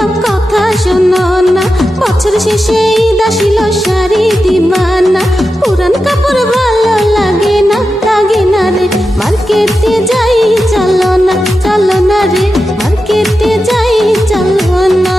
বাপ কথা শোনো না। বছর শেষে ঈদ আসিল শাড়ি দিবানা। পুরান কাপড় ভালো লাগে না লাগে না রে। মার্কেটে যাই চলো না চলো না রে। মার্কেটে যাই চলো না।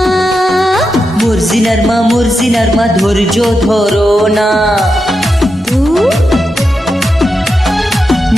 মুরজিনার মা মুরজিনার মা, ধৈর্য ধরো না।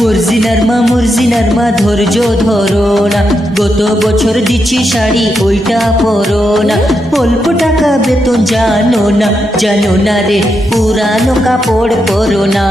মুরজিনার মা মুরজিনার মা, ধৈর্য ধরো না। গত বছর দিচ্ছি শাড়ি, ওইটা পরো না। অল্প টাকা বেতন জানো না জানো না রে, পুরানো কাপড় পরো না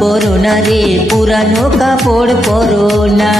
পরো না রে, পুরানো কাপড় পরো না।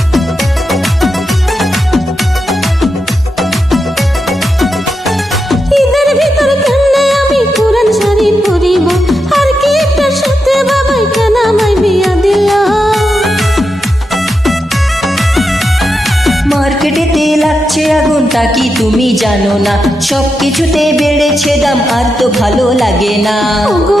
কি তুমি জানো না? সব কিছুতে বেড়েছে দাম, আর তো ভালো লাগে না। ওগো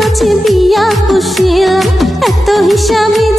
কাছে বিয়া এত হিসাবে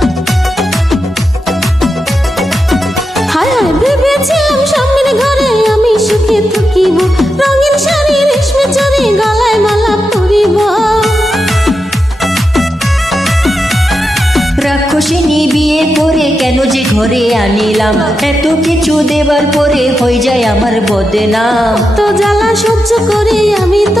ঘরে আনিলাম। এত কিছু দেবার পরে হয়ে যায় আমার বদনাম। তো জ্বালা সহ্য করে আমি তোমার